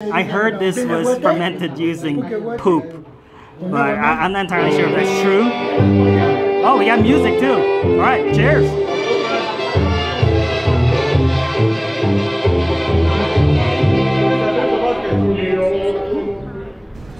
I heard this was fermented using poop, but I, am not entirely sure if that's true. Oh, we got music too. All right, cheers.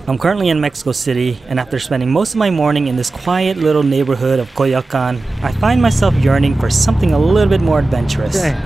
I'm currently in Mexico City, and after spending most of my morning in this quiet little neighborhood of Coyoacan, I find myself yearning for something a little bit more adventurous. Okay.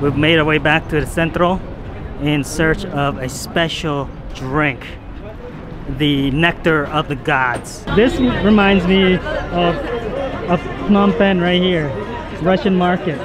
We've made our way back to the Centro, in search of a special drink the nectar of the gods. This reminds me of of Phnom Penh right here Russian market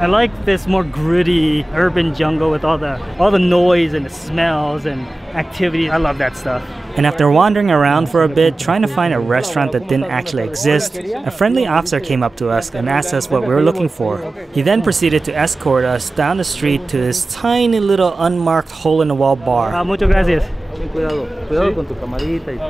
I like this more gritty urban jungle with all the all the noise and the smells and activity I love that stuff and after wandering around for a bit, trying to find a restaurant that didn't actually exist, a friendly officer came up to us and asked us what we were looking for. He then proceeded to escort us down the street to this tiny little unmarked hole-in-the-wall bar. Uh, muchas gracias. Cuidado, cuidado con tu camarita y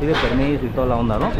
pide permiso y toda la onda, ¿no?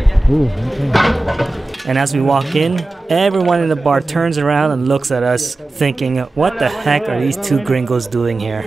Ooh, okay. And as we walk in, everyone in the bar turns around and looks at us, thinking, what the heck are these two gringos doing here?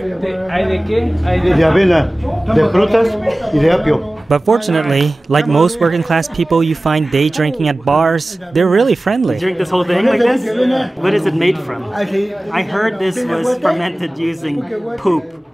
But fortunately, like most working class people you find day drinking at bars, they're really friendly. drink this whole thing like this? What is it made from? I heard this was fermented using poop,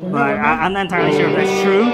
but I, am not entirely sure if that's true.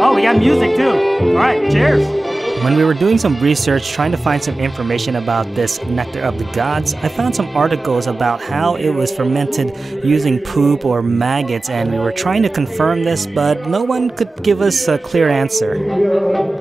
Oh, we got music too. All right, cheers. When we were doing some research trying to find some information about this nectar of the gods, I found some articles about how it was fermented using poop or maggots, and we were trying to confirm this, but no one could give us a clear answer. Mm.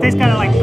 Tastes kind of like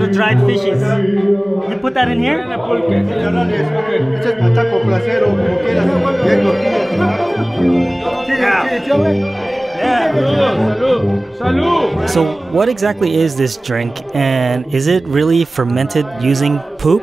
Little dried fishes. You put that in here? So, what exactly is this drink, and is it really fermented using poop?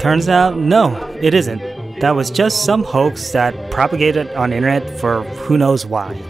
Turns out, no, it isn't. That was just some hoax that propagated on internet for who knows why.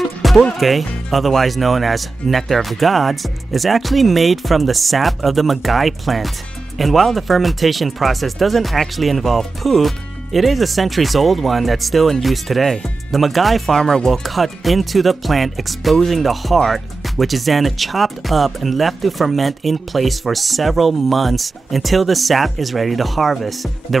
Pulque, otherwise known as nectar of the gods, is actually made from the sap of the maguey plant. And while the fermentation process doesn't actually involve poop, it is a centuries old one that's still in use today. The maguey farmer will cut into the plant exposing the heart which is then chopped up and left to ferment in place for several months until the sap is ready to harvest. The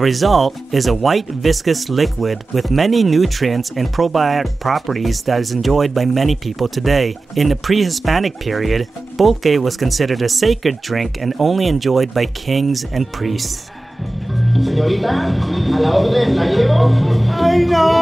result is a white viscous liquid with many nutrients and probiotic properties that is enjoyed by many people today. In the pre-Hispanic period, pulque was considered a sacred drink and only enjoyed by kings and priests. Señorita, a la orden, ¿la llevo? ¡Ay, no!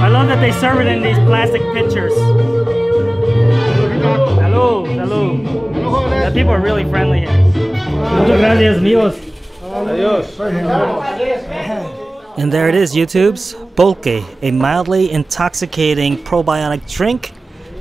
I love that they serve it in these plastic pitchers. Hello, hello. The people are really friendly here. Muchas gracias, amigos. Adios. And there it is, YouTubes. Pulque, a mildly intoxicating probiotic drink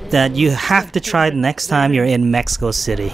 that you have to try the next time you're in Mexico City.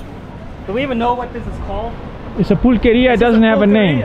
Do we even know what this is called? It's a pulqueria, it doesn't have a name.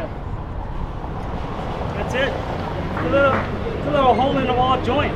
That's it. Little hole in the wall joint.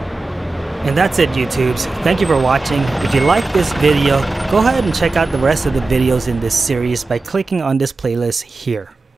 And that's it YouTubes. Thank you for watching. If you like this video, go ahead and check out the rest of the videos in this series by clicking on this playlist here.